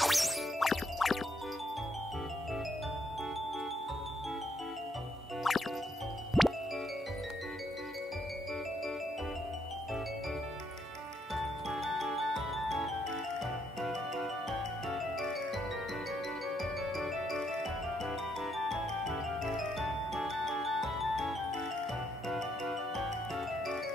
Bye.